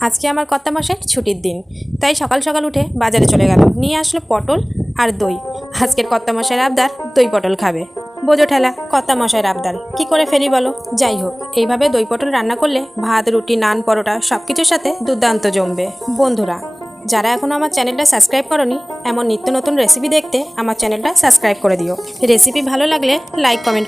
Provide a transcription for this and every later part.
আজকে আমার কর্তা মাসের ছুটির দিন। তাই সকাল সকাল উঠে বাজারে চলে গেল। নিয়ে আসলো পটল আর দই। আজকের কর্তা মশাইয়ের আবদার, দই পটল খাবে। বোঝো ঠেলা, কর্তা মশাইয়ের আবদার। কি করে ফেলি বলো? যাই হোক, এইভাবে দই পটল রান্না করলে ভাত, রুটি, নান, পরোটা সব কিছুর সাথে দুর্দান্ত জমবে। বন্ধুরা যারা এখনও আমার চ্যানেলটা সাবস্ক্রাইব করনি, এমন নিত্য নতুন রেসিপি দেখতে আমার চ্যানেলটা সাবস্ক্রাইব করে দিও। রেসিপি ভালো লাগলে লাইক কমেন্ট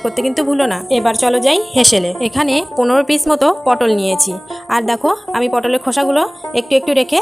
করতে কিন্তু ভুলো না। এবার চলো যাই হেসেলে। এখানে পনেরো পিস মতো পটল নিয়েছি। আর দেখো, আমি পটলের খোসাগুলো একটু একটু রেখে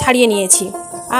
ছাড়িয়ে নিয়েছি।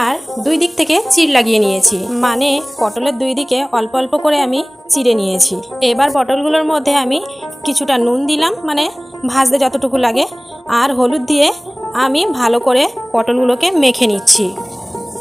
আর দুই দিক থেকে চির লাগিয়ে নিয়েছি। মানে পটলের দুই দিকে অল্প অল্প করে আমি চিড়ে নিয়েছি। এবার পটলগুলোর মধ্যে আমি কিছুটা নুন দিলাম মানে ভাজতে যতটুকু লাগে। আর হলুদ দিয়ে আমি ভালো করে পটলগুলোকে মেখে নিচ্ছি।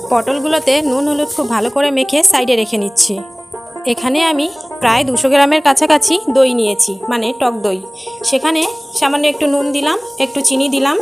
পটলগুলোতে নুন, হলুদ খুব ভালো করে মেখে সাইডে রেখে নিচ্ছি। এখানে আমি প্রায় দুশো গ্রামের কাছাকাছি দই নিয়েছি মানে টক দই। সেখানে সামান্য একটু নুন দিলাম, একটু চিনি দিলাম,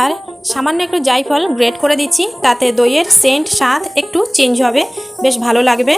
আর সামান্য একটু জাইফল গ্রেট করে দিচ্ছি, তাতে দইয়ের সেন্ট, স্বাদ একটু চেঞ্জ হবে, বেশ ভালো লাগবে।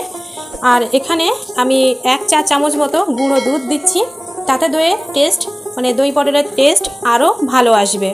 আর এখানে আমি এক চা চামচ মতো গুঁড়ো দুধ দিচ্ছি, তাতে দইয়ের টেস্ট মানে দই পটলের টেস্ট আরও ভালো আসবে।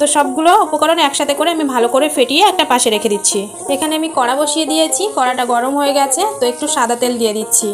তো সবগুলো উপকরণ একসাথে করে আমি ভালো করে ফেটিয়ে একটা পাশে রেখে দিচ্ছি। এখানে আমি কড়া বসিয়ে দিয়েছি, কড়াটা গরম হয়ে গেছে, তো একটু সাদা তেল দিয়ে দিচ্ছি।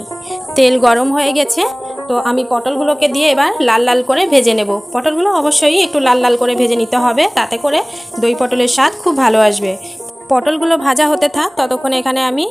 তেল গরম হয়ে গেছে, তো আমি পটলগুলোকে দিয়ে এবার লাল লাল করে ভেজে নেব। পটলগুলো অবশ্যই একটু লাল লাল করে ভেজে নিতে হবে, তাতে করে দই পটলের স্বাদ খুব ভালো আসবে। পটলগুলো ভাজা হতে থাক, ততক্ষণ এখানে আমি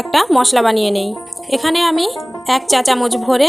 একটা মশলা বানিয়ে নেই। এখানে আমি এক চা চামচ ভরে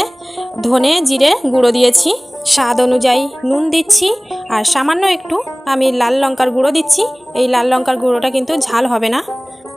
ধনে জিরে গুঁড়ো দিয়েছি। স্বাদ অনুযায়ী নুন দিচ্ছি আর সামান্য একটু আমি লাল লঙ্কার গুঁড়ো দিচ্ছি। এই লাল লঙ্কার গুঁড়োটা কিন্তু ঝাল হবে না।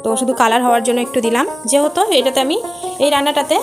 তো শুধু কালার হওয়ার জন্য একটু দিলাম। যেহেতু এটাতে আমি এই রান্নাটাতে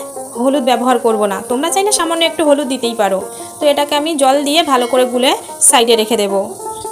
হলুদ ব্যবহার করব না। তোমরা চাইলে সামান্য একটু হলুদ দিতেই পারো। তো এটাকে আমি জল দিয়ে ভালো করে গুলে সাইডে রেখে দেবো।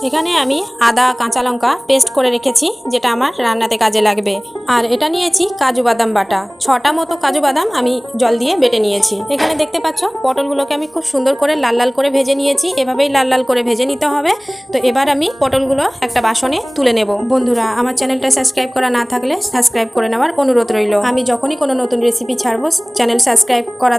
এখানে আমি আদা, কাঁচা লঙ্কা পেস্ট করে রেখেছি, যেটা আমার রান্নাতে কাজে লাগবে। আর এটা নিয়েছি কাজু বাদাম বাটা। ছটা মতো কাজু বাদাম আমি জল দিয়ে বেটে নিয়েছি। এখানে দেখতে পাচ্ছ, পটলগুলোকে আমি খুব সুন্দর করে লাল লাল করে ভেজে নিয়েছি। এভাবেই লাল লাল করে ভেজে নিতে হবে। তো এবার আমি পটলগুলো একটা বাসনে তুলে নেব। বন্ধুরা, আমার চ্যানেলটা সাবস্ক্রাইব করা না থাকলে সাবস্ক্রাইব করে নেওয়ার অনুরোধ রইল। আমি যখনই কোনো নতুন রেসিপি ছাড়বো, চ্যানেল সাবস্ক্রাইব করা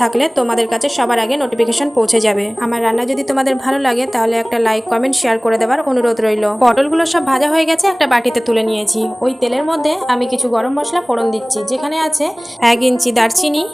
থাকলে তোমাদের কাছে সবার আগে নোটিফিকেশন পৌঁছে যাবে। আমার রান্না যদি তোমাদের ভালো লাগে, তাহলে একটা লাইক কমেন্ট শেয়ার করে দেওয়ার অনুরোধ রইল। পটলগুলো সব ভাজা হয়ে গেছে, একটা বাটিতে তুলে নিয়েছি। ওই তেলের মধ্যে আমি কিছু গরম মশলা ফোড়ন দিচ্ছি, যেখানে আছে এক ইঞ্চি দারচিনি,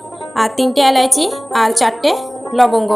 আর তিনটে এলাইচি, আর চারটে লবঙ্গ।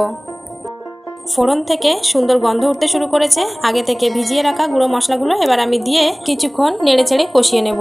ফোড়ন থেকে সুন্দর গন্ধ উঠতে শুরু করেছে। আগে থেকে ভিজিয়ে রাখা গুঁড়ো মশলাগুলো এবার আমি দিয়ে কিছুক্ষণ নেড়ে চেড়ে কষিয়ে নেব।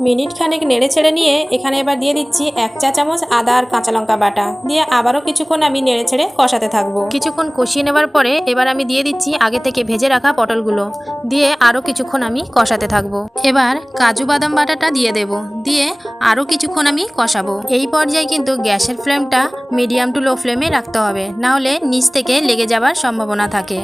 মিনিট খানেক নেড়ে ছেড়ে নিয়ে এখানে এবার দিয়ে দিচ্ছি এক চা চামচ আদা আর কাঁচা লঙ্কা বাটা। দিয়ে আবারও কিছুক্ষণ আমি নেড়ে ছেড়ে কষাতে থাকব। কিছুক্ষণ কষিয়ে নেবার পরে এবার আমি দিয়ে দিচ্ছি আগে থেকে ভেজে রাখা পটলগুলো। দিয়ে আরও কিছুক্ষণ আমি কষাতে থাকব। এবার কাজু বাদাম বাটাটা দিয়ে দেব। দিয়ে আরও কিছুক্ষণ আমি কষাবো। এই পর্যায়ে কিন্তু গ্যাসের ফ্লেমটা মিডিয়াম টু লো ফ্লেমে রাখতে হবে। না হলে নিচ থেকে লেগে যাবার সম্ভাবনা থাকে।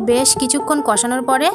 বেশ কিছুক্ষণ কষানোর পরে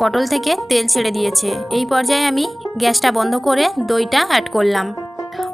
পটল থেকে তেল ছেড়ে দিয়েছে। এই পর্যায়ে আমি গ্যাসটা বন্ধ করে দইটা অ্যাড করলাম।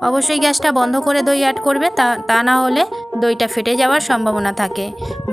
অবশ্যই গ্যাসটা বন্ধ করে দই অ্যাড করবে, তা তা না হলে দইটা ফেটে যাওয়ার সম্ভাবনা থাকে।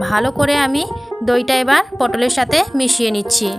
ভালো করে আমি দইটা এবার পটলের সাথে মিশিয়ে নিচ্ছি।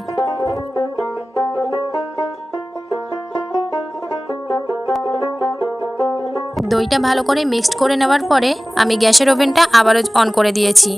দইটা ভালো করে মিক্সড করে নেওয়ার পরে আমি গ্যাসের ওভেনটা আবারও অন করে দিয়েছি।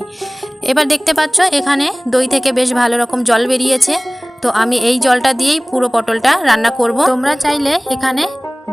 এবার দেখতে পাচ্ছ, এখানে দই থেকে বেশ ভালো রকম জল বেরিয়েছে। তো আমি এই জলটা দিয়েই পুরো পটলটা রান্না করব। তোমরা চাইলে এখানে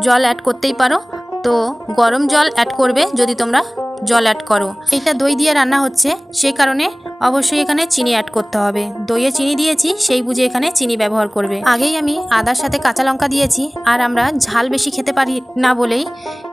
জল অ্যাড করতেই পারো। তো গরম জল অ্যাড করবে যদি তোমরা জল অ্যাড করো। এটা দই দিয়ে রান্না হচ্ছে, সে কারণে অবশ্যই এখানে চিনি অ্যাড করতে হবে। দইয়ে চিনি দিয়েছি, সেই বুঝে এখানে চিনি ব্যবহার করবে। আগেই আমি আদার সাথে কাঁচা লঙ্কা দিয়েছি, আর আমরা ঝাল বেশি খেতে পারি না বলেই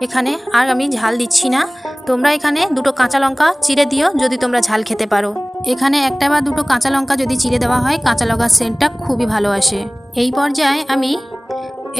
এখানে আর আমি ঝাল দিচ্ছি না। তোমরা এখানে দুটো কাঁচা লঙ্কা চিড়ে দিও, যদি তোমরা ঝাল খেতে পারো। এখানে একটা বা দুটো কাঁচা লঙ্কা যদি চিড়ে দেওয়া হয়, কাঁচা লঙ্কার সেন্টটা খুবই ভালো আসে। এই পর্যায়ে আমি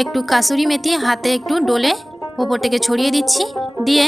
একটু কাসুরি মেথি হাতে একটু ডোলে ওপর থেকে ছড়িয়ে দিচ্ছি, দিয়ে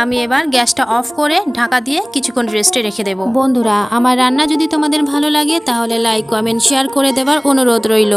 আমি এবার গ্যাসটা অফ করে ঢাকা দিয়ে কিছুক্ষণ রেস্টে রেখে দেব। বন্ধুরা আমার রান্না যদি তোমাদের ভালো লাগে তাহলে লাইক কমেন্ট শেয়ার করে দেওয়ার অনুরোধ রইল।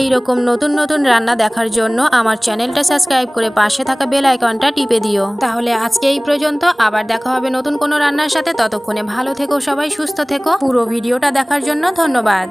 এই রকম নতুন নতুন রান্না দেখার জন্য আমার চ্যানেলটা সাবস্ক্রাইব করে পাশে থাকা বেল আইকনটা টিপে দিও। তাহলে আজকে এই পর্যন্ত আবার দেখা হবে নতুন কোনো রান্নার সাথে। ততক্ষণে ভালো থেকো সবাই সুস্থ থেকো। পুরো ভিডিওটা দেখার জন্য ধন্যবাদ।